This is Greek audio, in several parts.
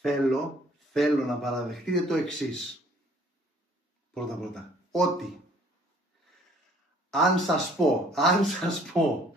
θέλω, θέλω να παραδεχτείτε το εξής. Πρώτα πρώτα. Ότι αν σας πω, αν σας πω,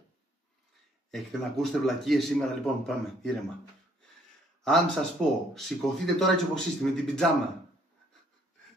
έχετε να ακούσετε βλακίες σήμερα λοιπόν, πάμε, ήρεμα. Αν σας πω, σηκωθείτε τώρα έτσι όπως είστε, με την πιτζάμα,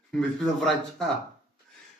με την βρακιά,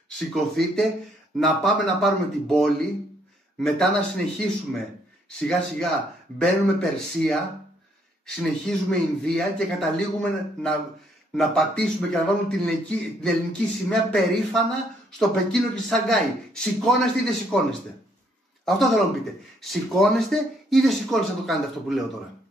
σηκωθείτε, να πάμε να πάρουμε την πόλη, μετά να συνεχίσουμε σιγά σιγά, μπαίνουμε Περσία, συνεχίζουμε Ινδία και καταλήγουμε να, να πατήσουμε και να βάλουμε την ελληνική, την ελληνική σημαία περήφανα στο Πεκίνο και στη Σαγκάη. Σηκώνεστε ή δεν σηκώνεστε. Αυτό θέλω να μου πείτε. Σηκώνεστε ή δεν σηκώνεστε να το κάνετε αυτό που λέω τώρα.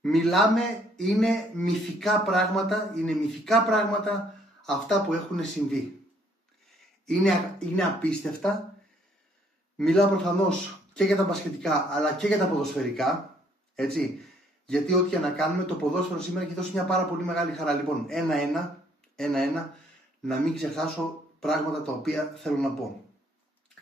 Μιλάμε, είναι μυθικά πράγματα, είναι μυθικά πράγματα αυτά που έχουν συμβεί. Είναι, είναι απίστευτα. Μιλάω προφανώς και για τα μπασκετικά αλλά και για τα ποδοσφαιρικά. Έτσι. Γιατί ό,τι και να κάνουμε, το ποδόσφαιρο σήμερα έχει δώσει μια πάρα πολύ μεγάλη χαρά. Λοιπόν, ένα-ένα, ένα-ένα, να μην ξεχάσω πράγματα τα οποία θέλω να πω.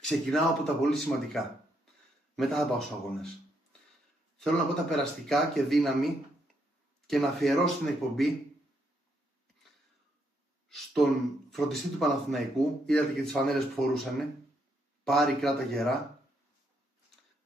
Ξεκινάω από τα πολύ σημαντικά. Μετά θα πάω στους αγώνες. Θέλω να πω τα περαστικά και δύναμη και να αφιερώσω την εκπομπή στον φροντιστή του Παναθηναϊκού. Είδατε και τις φανέλες που φορούσανε. Πάρη κράτα γερά.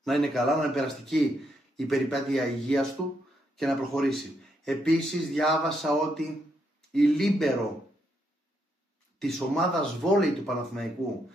Να είναι καλά, να είναι περαστική η περιπέτεια υγείας του και να προχωρήσει. Επίσης διάβασα ότι η λίμπερο της ομάδας βόλεϊ του Παναθηναϊκού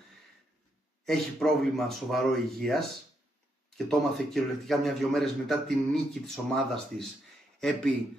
έχει πρόβλημα σοβαρό υγείας και το έμαθε κυριολεκτικά μια-δυο μέρες μετά την νίκη της ομάδας της επί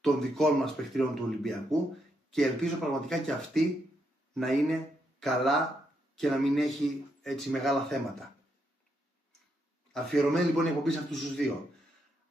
των δικών μας παιχτριών του Ολυμπιακού και ελπίζω πραγματικά και αυτή να είναι καλά και να μην έχει έτσι μεγάλα θέματα. Αφιερωμένη λοιπόν η εκπομπή σε αυτούς τους δύο.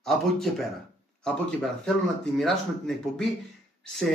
Από εκεί και πέρα. Από εκεί και πέρα. Θέλω να τη μοιράσουμε την εκπομπή σε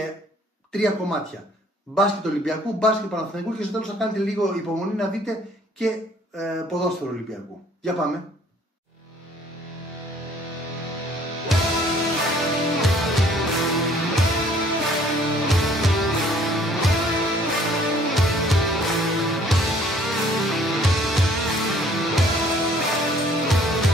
τρία κομμάτια μπάσκετ Ολυμπιακού, μπάσκετ Παναθηναϊκού και στο τέλος θα κάνετε λίγο υπομονή να δείτε και ε, ποδόσφαιρο Ολυμπιακού. Για πάμε.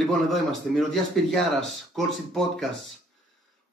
Λοιπόν, εδώ είμαστε. Μυρωδιάς Πυριάρας, Courtship Podcast.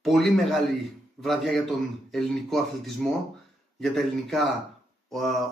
Πολύ μεγάλη βραδιά για τον ελληνικό αθλητισμό, για τα ελληνικά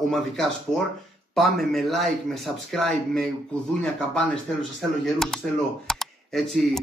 ομαδικά σπορ. Πάμε με like, με subscribe, με κουδούνια, καμπάνες, θέλω, σας θέλω γερούς, σας θέλω έτσι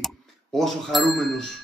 όσο χαρούμενους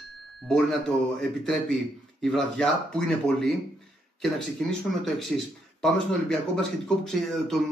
μπορεί να το επιτρέπει η βραδιά, που είναι πολύ, και να ξεκινήσουμε με το εξής. Πάμε στον Ολυμπιακό μπασκετικό, τον,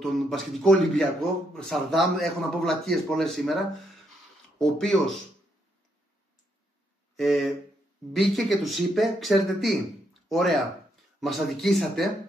τον μπασκετικό Ολυμπιακό, Σαρδάμ, έχω να πω βλακίες πολλές σήμερα, ο οποίος ε, μπήκε και τους είπε, ξέρετε τι, ωραία, μας αδικήσατε,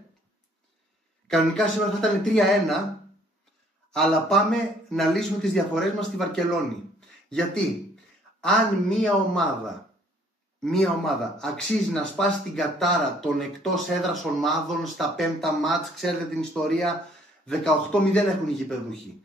κανονικά σήμερα θα ήταν 3-1, αλλά πάμε να λύσουμε τις διαφορές μας στη Βαρκελόνη. Γιατί, αν μία ομάδα, μία ομάδα αξίζει να σπάσει την κατάρα των εκτός έδρας ομάδων στα πέμπτα μάτς, ξέρετε την ιστορία, 18-0 έχουν οι γηπεδούχοι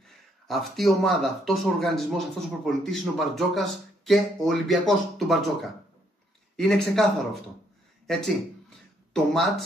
αυτή η ομάδα, αυτός ο οργανισμός, αυτός ο προπονητής είναι ο Μπαρτζόκας και ο Ολυμπιακός του Μπαρτζόκα. Είναι ξεκάθαρο αυτό. Έτσι. Το ματ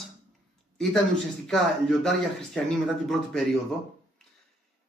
ήταν ουσιαστικά λιοντάρια χριστιανοί μετά την πρώτη περίοδο.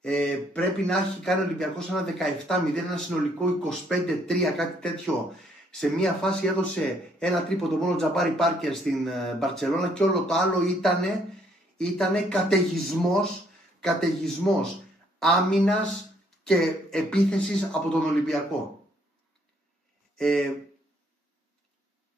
Ε, πρέπει να έχει κάνει ο Ολυμπιακός ένα 17-0, ένα συνολικό 25-3, κάτι τέτοιο. Σε μία φάση έδωσε ένα τρίποντο μόνο Τζαμπάρι Πάρκερ στην ε, Μπαρσελόνα και όλο το άλλο ήταν ήτανε καταιγισμός, καταιγισμός άμυνας και επίθεσης από τον Ολυμπιακό. Ε,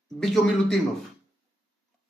μπήκε ο Μιλουτίνοφ.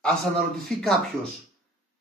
Ας αναρωτηθεί κάποιος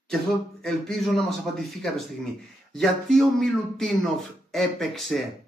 και αυτό ελπίζω να μας απαντηθεί κάποια στιγμή. Γιατί ο Μιλουτίνοφ έπαιξε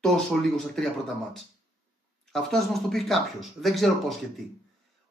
τόσο λίγο στα τρία πρώτα μάτσα. Αυτό ας μας το πει κάποιος. Δεν ξέρω πώς και τι.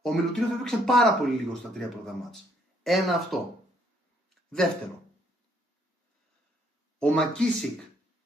Ο Μιλουτίνοφ έπαιξε πάρα πολύ λίγο στα τρία πρώτα μάτσα. Ένα αυτό. Δεύτερο. Ο Μακίσικ,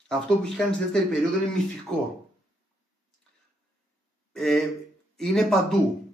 αυτό που έχει κάνει στη δεύτερη περίοδο είναι μυθικό. Ε, είναι παντού.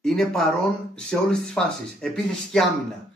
Είναι παρόν σε όλες τις φάσεις. Επίθεση και άμυνα.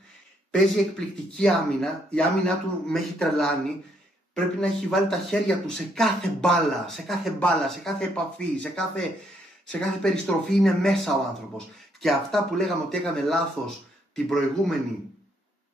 Παίζει εκπληκτική άμυνα. Η άμυνά του με έχει τρελάνει. Πρέπει να έχει βάλει τα χέρια του σε κάθε μπάλα, σε κάθε μπάλα, σε κάθε επαφή, σε κάθε, σε κάθε περιστροφή είναι μέσα ο άνθρωπος. Και αυτά που λέγαμε ότι έκανε λάθος την προηγούμενη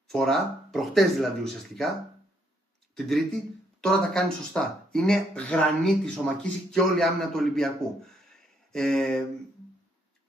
φορά, προχτές δηλαδή ουσιαστικά, την Τρίτη, τώρα τα κάνει σωστά. Είναι γρανίτη ο Μακίση και όλη η άμυνα του Ολυμπιακού. Ε,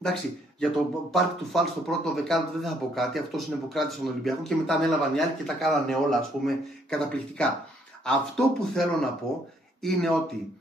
εντάξει, για το πάρτι του Φάλ στο πρώτο δεκάλεπτο δεν θα πω κάτι. Αυτός είναι που κράτησε τον Ολυμπιακό και μετά ανέλαβαν οι άλλοι και τα κάνανε όλα, ας πούμε, καταπληκτικά. Αυτό που θέλω να πω είναι ότι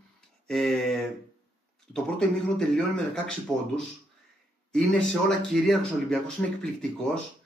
ε, το πρώτο ημίχρονο τελειώνει με 16 πόντους. Είναι σε όλα κυρίαρχος Ολυμπιακός, είναι εκπληκτικός.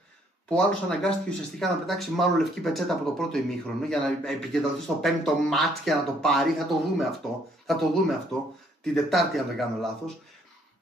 Που ο άλλος αναγκάστηκε ουσιαστικά να πετάξει μάλλον λευκή πετσέτα από το πρώτο ημίχρονο για να επικεντρωθεί στο πέμπτο μάτς και να το πάρει. Θα το δούμε αυτό. Θα το δούμε αυτό. Την Τετάρτη, αν δεν κάνω λάθος.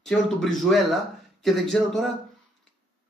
Και όλο τον Μπριζουέλα. Και δεν ξέρω τώρα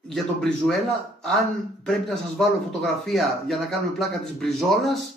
για τον Μπριζουέλα αν πρέπει να σας βάλω φωτογραφία για να κάνουμε πλάκα της Μπριζόλας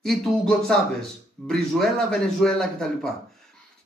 ή του Ούγκο Τσάβες. Μπριζουέλα, Βενεζουέλα κτλ.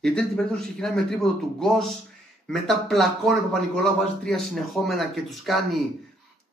Η τρίτη περίπτωση ξεκινάει με τρίποδο του Γκος. Μετά πλακώνει ο Παπα-Νικολάου, βάζει τρία συνεχόμενα και τους κάνει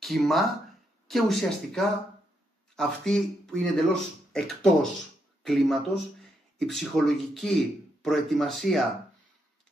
κύμα. Και ουσιαστικά αυτή που είναι εντελώς εκτός κλίματος, η ψυχολογική προετοιμασία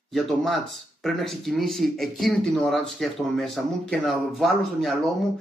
για το μάτς πρέπει να ξεκινήσει εκείνη την ώρα, σκέφτομαι μέσα μου και να βάλω στο μυαλό μου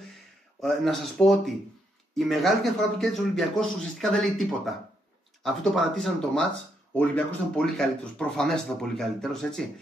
ε, να σας πω ότι η μεγάλη διαφορά που κέρδισε ο Ολυμπιακός ουσιαστικά δεν λέει τίποτα. Αυτοί το παρατήσαν το μάτς, ο Ολυμπιακός ήταν πολύ καλύτερος, προφανέστατα πολύ καλύτερος, έτσι.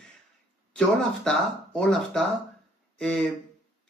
Και όλα αυτά, όλα αυτά ε,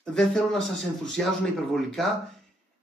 δεν θέλω να σας ενθουσιάζουν υπερβολικά,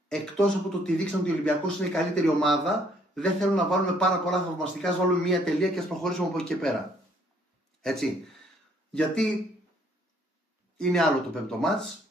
εκτός από το ότι δείξαν ότι ο Ολυμπιακός είναι η καλύτερη ομάδα, δεν θέλω να βάλουμε πάρα πολλά θαυμαστικά, ας βάλουμε μία τελεία και ας προχωρήσουμε από εκεί και πέρα. Έτσι. Γιατί είναι άλλο το πέμπτο μάτς,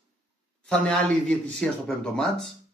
θα είναι άλλη η διαιτησία στο πέμπτο μάτς,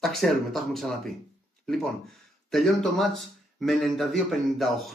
τα ξέρουμε, τα έχουμε ξαναπεί. Λοιπόν, τελειώνει το μάτς με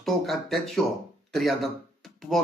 92-58, κάτι τέτοιο, 30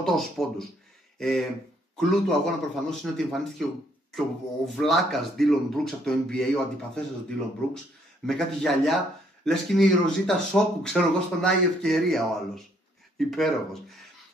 τόσους πόντους. Ε, κλου του αγώνα προφανώς είναι ότι εμφανίστηκε ο, και ο, ο βλάκας Dylan Brooks από το NBA, ο αντιπαθέστατος Dylan Brooks, με κάτι γυαλιά, λες και είναι η Ροζίτα Σόκου, ξέρω εγώ, στον Άγιο Ευκαιρία ο άλλος. Υπέροχος.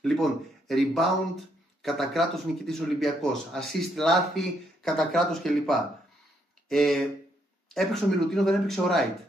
Λοιπόν, rebound κατά κράτος νικητής Ολυμπιακός. Assist λάθη κατά κράτος κλπ. Ε, έπαιξε ο Μιλουτίνο, δεν έπαιξε ο Ράιτ.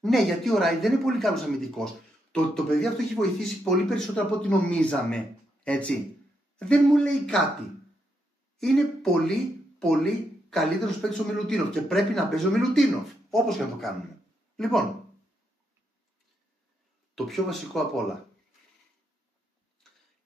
Ναι, γιατί ο Ράιτ δεν είναι πολύ καλός αμυντικός. Το, το παιδί αυτό έχει βοηθήσει πολύ περισσότερο από ό,τι νομίζαμε. Έτσι. Δεν μου λέει κάτι. Είναι πολύ, πολύ καλύτερος παίκτης ο Μιλουτίνοφ και πρέπει να παίζει ο Μιλουτίνοφ. Όπως και να το κάνουμε. Λοιπόν, το πιο βασικό απ' όλα.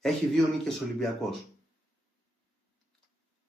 Έχει δύο νίκες Ολυμπιακός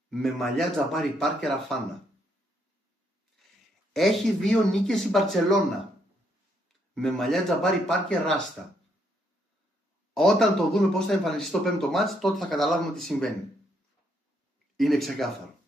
με μαλλιά τζαμπάρι Πάρκερ Αφάνα. Έχει δύο νίκες η Μπαρτσελώνα με μαλλιά τζαμπάρι Πάρκερ Ράστα. Όταν το δούμε πώς θα εμφανιστεί στο πέμπτο μάτς, τότε θα καταλάβουμε τι συμβαίνει. Είναι ξεκάθαρο.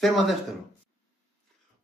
Θέμα δεύτερο.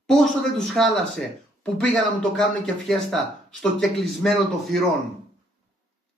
Πόσο δεν τους χάλασε που πήγαν να μου το κάνουν και φιέστα στο κεκλεισμένο των θυρών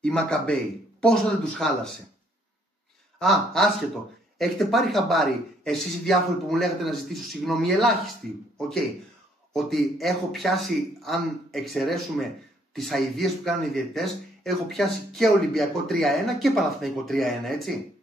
οι Μακαμπέοι. Πόσο δεν τους χάλασε. Α, άσχετο. Έχετε πάρει χαμπάρι, εσείς οι διάφοροι που μου λέγατε να ζητήσω συγγνώμη, ελάχιστοι, okay, ότι έχω πιάσει, αν εξαιρέσουμε τις αηδίες που κάνουν οι διαιτητές, έχω πιάσει και Ολυμπιακό 3-1 και Παναθηναϊκό 3-1, έτσι.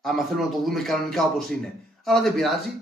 Άμα θέλουμε να το δούμε κανονικά όπως είναι. Αλλά δεν πειράζει,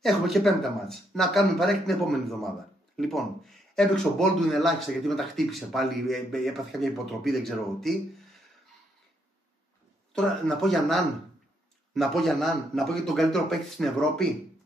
έχουμε και πέμπτα ματς. Να κάνουμε παρέα την επόμενη εβδομάδα. Λοιπόν, έπαιξε ο Μπόλντουιν ελάχιστα γιατί μετά χτύπησε πάλι, ε, ε, έπαθε κάποια υποτροπή, δεν ξέρω τι. Τώρα να πω για Ναν, να πω για Ναν, να πω για τον καλύτερο παίκτη στην Ευρώπη.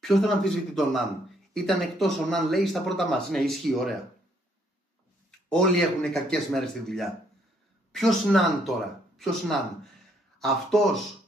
Ποιος τον αμφισβητεί τον Ναν; Ήταν εκτός ο Ναν, λέει στα πρώτα ματς. Ναι, ισχύει, ωραία. Όλοι έχουν κακές μέρες στη δουλειά. Ποιος Ναν τώρα, ποιος Ναν; Αυτός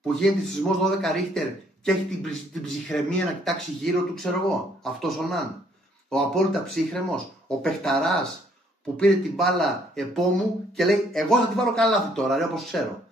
που γίνεται σεισμός 12 ρίχτερ και έχει την, την ψυχραιμία να κοιτάξει γύρω του, ξέρω εγώ. Αυτός ο Ναν. Ο απόλυτα ψύχραιμος, ο παιχταράς που πήρε την μπάλα επ' ώμου και λέει: Εγώ θα την βάλω καλά τώρα, ρε, όπως ξέρω.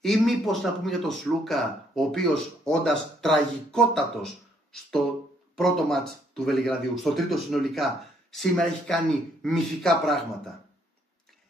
Ή μήπως να πούμε για τον Σλούκα, ο οποίος όντας τραγικότατος στο πρώτο μάτς του Βελιγραδιού, στο τρίτο συνολικά, σήμερα έχει κάνει μυθικά πράγματα.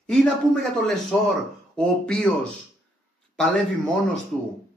Ή να πούμε για τον Λεσόρ, ο οποίος παλεύει μόνος του,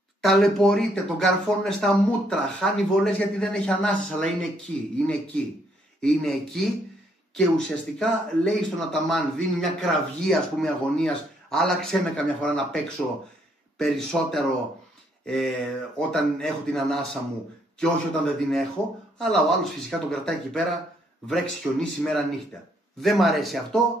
ταλαιπωρείται, τον καρφώνουν στα μούτρα, χάνει βολές γιατί δεν έχει ανάσες, αλλά είναι εκεί, είναι εκεί. Είναι εκεί και ουσιαστικά λέει στον Αταμάν, δίνει μια κραυγή ας πούμε αγωνίας άλλαξε με καμιά φορά να παίξω περισσότερο ε, όταν έχω την ανάσα μου και όχι όταν δεν την έχω, αλλά ο άλλος φυσικά τον κρατάει εκεί πέρα, βρέξει χιονίσει μέρα νύχτα. Δεν μ' αρέσει αυτό,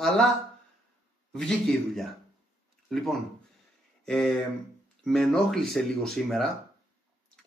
αλλά βγήκε η δουλειά. Λοιπόν, ε, με ενόχλησε λίγο σήμερα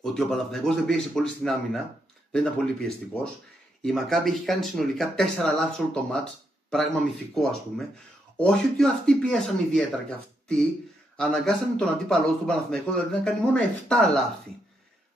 ότι ο Παναθηναϊκός δεν πίεσε πολύ στην άμυνα, δεν ήταν πολύ πιεστικός. Η Μακάμπη έχει κάνει συνολικά τέσσερα λάθη όλο το μάτς, πράγμα μυθικό ας πούμε. Όχι ότι αυτοί πίεσαν ιδιαίτερα και αυτοί αναγκάσανε τον αντίπαλό του, τον Παναθηναϊκό, δηλαδή να κάνει μόνο 7 λάθη.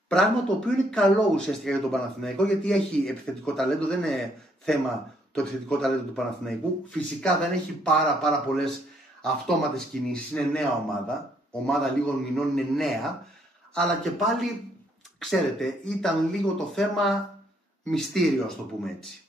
Πράγμα το οποίο είναι καλό ουσιαστικά για τον Παναθηναϊκό γιατί έχει επιθετικό ταλέντο, δεν είναι θέμα το επιθετικό ταλέντο του Παναθηναϊκού. Φυσικά δεν έχει πάρα, πάρα πολλές αυτόματες κινήσεις. Είναι νέα ομάδα. Ομάδα λίγων μηνών είναι νέα. Αλλά και πάλι, ξέρετε, ήταν λίγο το θέμα μυστήριο, ας το πούμε έτσι.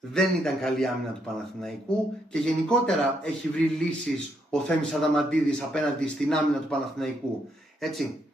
Δεν ήταν καλή άμυνα του Παναθηναϊκού και γενικότερα έχει βρει λύσεις ο Θέμης Αδαμαντίδης απέναντι στην άμυνα του Παναθηναϊκού. Έτσι.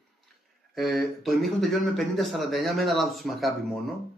Ε, το ημίχρονο τελειώνει με 50-49 με ένα λάθος της Μακάμπη μόνο.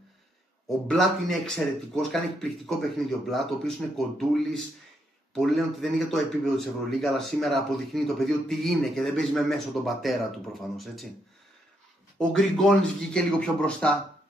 Ο Μπλάτ είναι εξαιρετικός, κάνει εκπληκτικό παιχνίδι ο Μπλάτ, ο οποίος είναι κοντούλης. Πολλοί λένε ότι δεν είναι για το επίπεδο της Ευρωλίγα, αλλά σήμερα αποδεικνύει το παιδί ότι είναι και δεν παίζει με μέσο τον πατέρα του προφανώς, έτσι. Ο Γκριγκόνης βγήκε λίγο πιο μπροστά.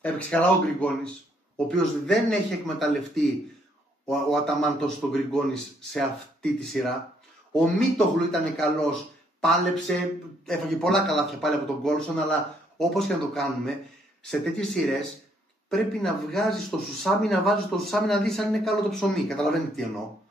Έπαιξε καλά ο Γκριγκόνης, ο οποίος δεν έχει εκμεταλλευτεί ο, ο Αταμάντο τον Γκριγκόνης σε αυτή τη σειρά. Ο Μίτογλου ήταν καλός, πάλεψε, έφαγε πολλά καλάθια πάλι από τον Κόλσον, αλλά όπως και να το κάνουμε, σε τέτοιες σειρές πρέπει να βγάζεις το σουσάμι, να βάζεις το σουσάμι να δεις αν είναι καλό το ψωμί. Καταλαβαίνετε τι εννοώ.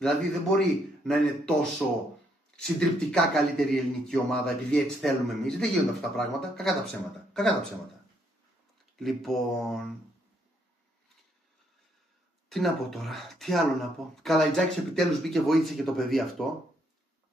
Δηλαδή δεν μπορεί να είναι τόσο συντριπτικά καλύτερη η ελληνική ομάδα επειδή έτσι θέλουμε εμείς. Δεν γίνονται αυτά τα πράγματα. Κακά τα ψέματα. Κακά τα ψέματα. Λοιπόν. Τι να πω τώρα, τι άλλο να πω. Καλαϊτζάκης επιτέλους μπήκε βοήθησε και το παιδί αυτό.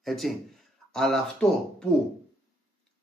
Έτσι. Αλλά αυτό που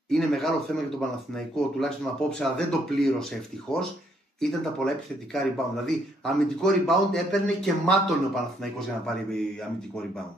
είναι μεγάλο θέμα για τον Παναθηναϊκό, τουλάχιστον απόψε, αλλά δεν το πλήρωσε ευτυχώς, ήταν τα πολλά επιθετικά rebound. Δηλαδή, αμυντικό rebound έπαιρνε και μάτωνε ο Παναθηναϊκός για να πάρει αμυντικό rebound.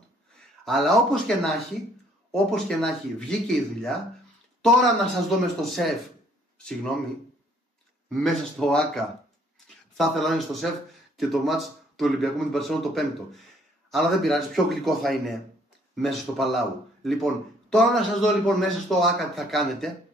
Αλλά όπως και να έχει, όπως και να έχει, βγήκε η δουλειά. Τώρα να σας δω στο σεφ, συγγνώμη, μέσα στο ΆΚΑ. Θα ήθελα να είναι στο σεφ και το μάτς του Ολυμπιακού με την Παρσελόνα το πέμπτο. Αλλά δεν πειράζει, πιο γλυκό θα είναι μέσα στο Παλάου. Λοιπόν, τώρα να σας δω λοιπόν μέσα στο ΆΚΑ τι θα κάνετε.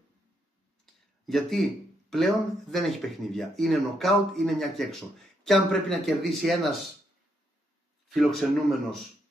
Γιατί πλέον δεν έχει παιχνίδια. Είναι νοκάουτ, είναι μια και έξω. Και αν πρέπει να κερδίσει ένας φιλοξενούμενος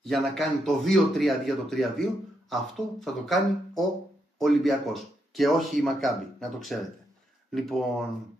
για να κάνει το 2-3 αντί για το 3-2, αυτό θα το κάνει ο Ολυμπιακός και όχι η Μακάμπη, να το ξέρετε. Λοιπόν,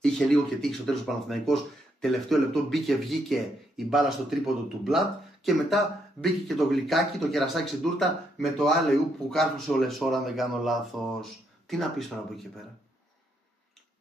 είχε λίγο και τύχη στο τέλος ο Παναθηναϊκός, τελευταίο λεπτό μπήκε, βγήκε η μπάλα στο τρίποντο του Μπλατ και μετά μπήκε και το γλυκάκι, το κερασάκι στην τούρτα με το άλεου που κάρφωσε ο Λεσόρα, αν δεν κάνω λάθος. Τι να πεις τώρα από εκεί και πέρα.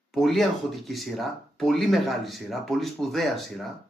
Πολύ αγχωτική σειρά, πολύ μεγάλη σειρά, πολύ σπουδαία σειρά.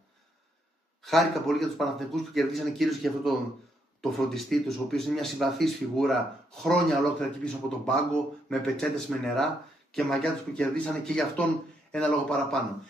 Χάρηκα πολύ για τους Παναθηναϊκούς που κερδίσανε κυρίως και αυτόν τον το φροντιστή τους, ο οποίος είναι μια συμπαθής φιγούρα χρόνια ολόκληρα εκεί πίσω από τον πάγκο, με πετσέτες με νερά και μαγιά τους που κερδίσανε και γι' αυτόν ένα λόγο παραπάνω.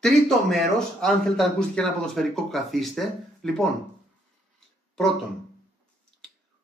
Τρίτο μέρος, αν θέλετε να ακούσετε και ένα ποδοσφαιρικό καθίστε. Λοιπόν, πρώτον,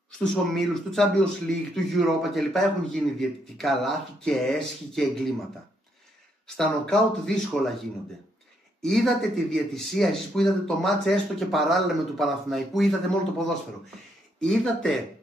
στους ομίλους του Champions League, του Europa κλπ. έχουν γίνει διαιτητικά λάθη και έσχη και εγκλήματα. Στα νοκάουτ δύσκολα γίνονται. Είδατε τη διαιτησία, εσείς που είδατε το μάτς έστω και παράλληλα με του Παναθηναϊκού, είδατε μόνο το ποδόσφαιρο. Είδατε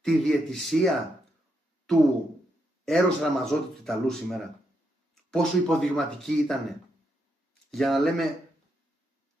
τη διαιτησία του Έρος Ραμαζότη του Ιταλού σήμερα. Πόσο υποδειγματική ήτανε. Για να λέμε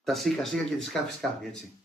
τα σίκα σίκα και τη σκάφη σκάφη έτσι.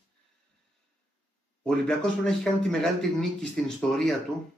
Ο Ολυμπιακός πρέπει να έχει κάνει τη μεγαλύτερη νίκη στην ιστορία του.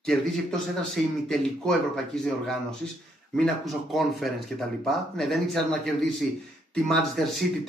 Κερδίζει εκτός έδρας σε ημιτελικό Ευρωπαϊκής Διοργάνωσης. Μην ακούσω conference κτλ. Ναι, δεν ήξερα να κερδίσει τη Manchester City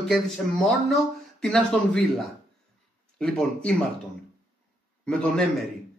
4-2. Κέρδισε μόνο την Aston Villa. Λοιπόν, Ήμαρτον. Με τον Έμερι.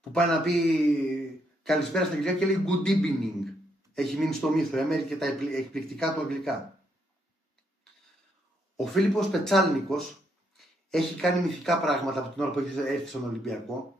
Που πάει να πει καλησπέρα στα αγγλικά και λέει good evening. Έχει μείνει στο μύθο Έμερι και τα εκπληκτικά του αγγλικά. Ο Φίλιππος Πετσάλνικος έχει κάνει μυθικά πράγματα από την ώρα που έχεις έρθει στον Ολυμπιακό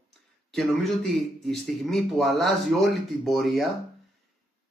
και νομίζω ότι η στιγμή που αλλάζει όλη την πορεία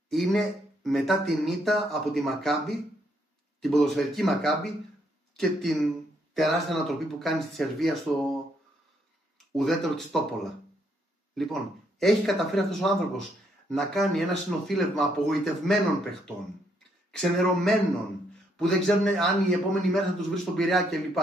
είναι μετά την ήττα από τη Μακάμπη, την ποδοσφαιρική Μακάμπη και την τεράστια ανατροπή που κάνει στη Σερβία στο ουδέτερο της Τόπολα. Λοιπόν, έχει καταφέρει αυτός ο άνθρωπος να κάνει ένα συνοθήλευμα απογοητευμένων παιχτών, ξενερωμένων, που δεν ξέρουν αν η επόμενη μέρα θα τους βρει στον Πειραιά κλπ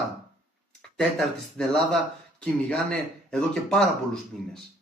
τέταρτη στην Ελλάδα κυνηγάνε εδώ και πάρα πολλούς μήνες.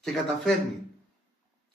Και καταφέρνει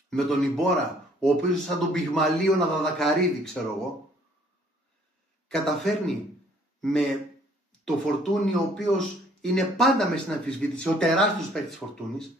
με τον Ιμπόρα, ο οποίος σαν τον πυγμαλίο να δαδακαρίδει, ξέρω εγώ, καταφέρνει με το Φορτούνι, ο οποίος είναι πάντα μες στην αμφισβήτηση, ο τεράστιος παίκτης Φορτούνης,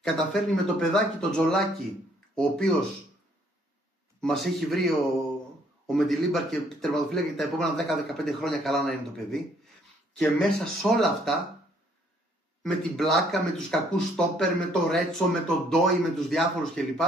καταφέρνει με το παιδάκι το τζολάκι, ο οποίος μας έχει βρει ο, ο Μεντιλίμπαρ και τερματοφύλακα και τα επόμενα 10-15 χρόνια καλά να είναι το παιδί. Και μέσα σε όλα αυτά, με την πλάκα, με τους κακούς στόπερ, με το Ρέτσο, με τον Ντόι, με τους διάφορους κλπ.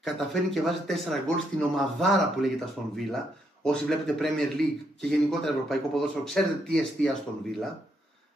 Καταφέρνει και βάζει 4 γκολ στην ομαδάρα που λέγεται Αστον Βίλα. Όσοι βλέπετε Premier League και γενικότερα Ευρωπαϊκό Ποδόσφαιρο, ξέρετε τι εστί Αστον Βίλα.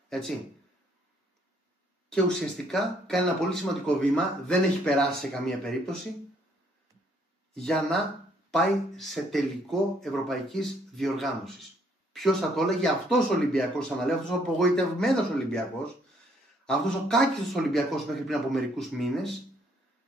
Έτσι. Και ουσιαστικά κάνει ένα πολύ σημαντικό βήμα, δεν έχει περάσει σε καμία περίπτωση, για να πάει σε τελικό ευρωπαϊκής διοργάνωσης. Ποιος θα το έλεγε, αυτός ο Ολυμπιακός, αναλέω, αυτός ο απογοητευμένος Ολυμπιακός, αυτός ο κάκιστος Ολυμπιακός μέχρι πριν από μερικούς μήνες,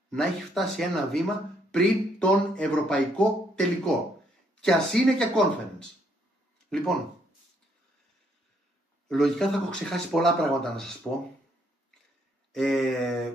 να έχει φτάσει ένα βήμα πριν τον ευρωπαϊκό τελικό. Και ας είναι και conference. Λοιπόν, λογικά θα έχω ξεχάσει πολλά πράγματα να σας πω. Ε,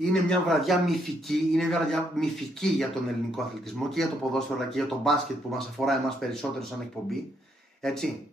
είναι μια βραδιά μυθική, είναι μια βραδιά μυθική για τον ελληνικό αθλητισμό και για το ποδόσφαιρο αλλά και για το μπάσκετ που μας αφορά εμάς περισσότερο σαν εκπομπή. Έτσι.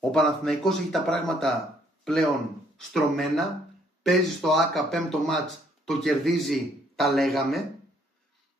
Ο Παναθηναϊκός έχει τα πράγματα πλέον στρωμένα, παίζει στο ΆΚΑ πέμπτο μάτς, το κερδίζει, τα λέγαμε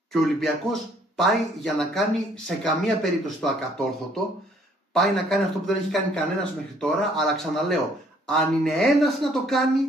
και ο Ολυμπιακός πάει για να κάνει σε καμία περίπτωση το ακατόρθωτο, πάει να κάνει αυτό που δεν έχει κάνει κανένας μέχρι τώρα, αλλά ξαναλέω, αν είναι ένας να το κάνει,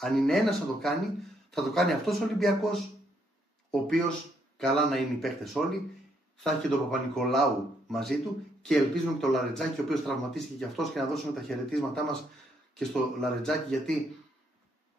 αν είναι ένας να το κάνει, θα το κάνει αυτός ο Ολυμπιακός, ο οποίος καλά να είναι οι παίχτες όλοι, θα έχει και τον Παπα-Νικολάου μαζί του και ελπίζουμε και τον Λαρετζάκη, ο οποίος τραυματίστηκε και αυτός και να δώσουμε τα χαιρετίσματά μας και στο Λαρετζάκη, γιατί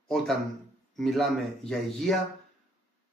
όταν μιλάμε για υγεία,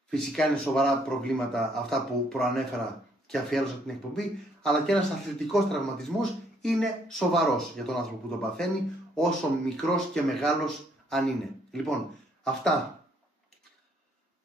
φυσικά είναι σοβαρά προβλήματα αυτά που προανέφερα και αφιέρωσα την εκπομπή, αλλά και ένας αθλητικός τραυματισμός είναι σοβαρός για τον άνθρωπο που τον παθαίνει, όσο μικρός και μεγάλος αν είναι. Λοιπόν, αυτά.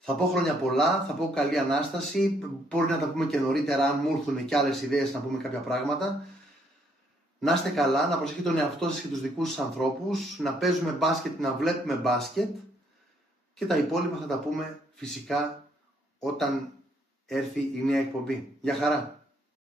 Θα πω χρόνια πολλά, θα πω καλή ανάσταση. Μπορεί να τα πούμε και νωρίτερα, αν μου έρθουν και άλλες ιδέες να πούμε κάποια πράγματα. Να είστε καλά, να προσέχετε τον εαυτό σας και τους δικούς σας ανθρώπους, να παίζουμε μπάσκετ, να βλέπουμε μπάσκετ και τα υπόλοιπα θα τα πούμε φυσικά όταν έρθει η νέα εκπομπή. Γεια χαρά!